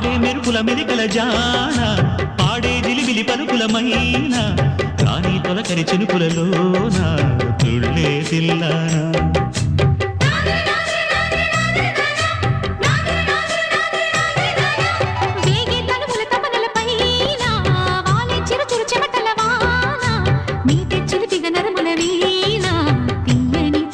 మెరుపుల మెరికల జాన పాడే జిలిబిలి పలుకులమైన రాణి తొలకరి చినుకులలోన తుళ్ళే తిల్లానా.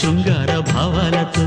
శృంగార భావాలతో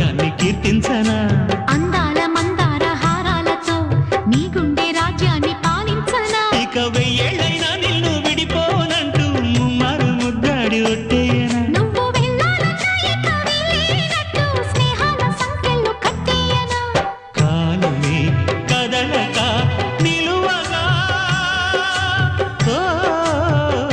పొంగారు కీర్తించనా?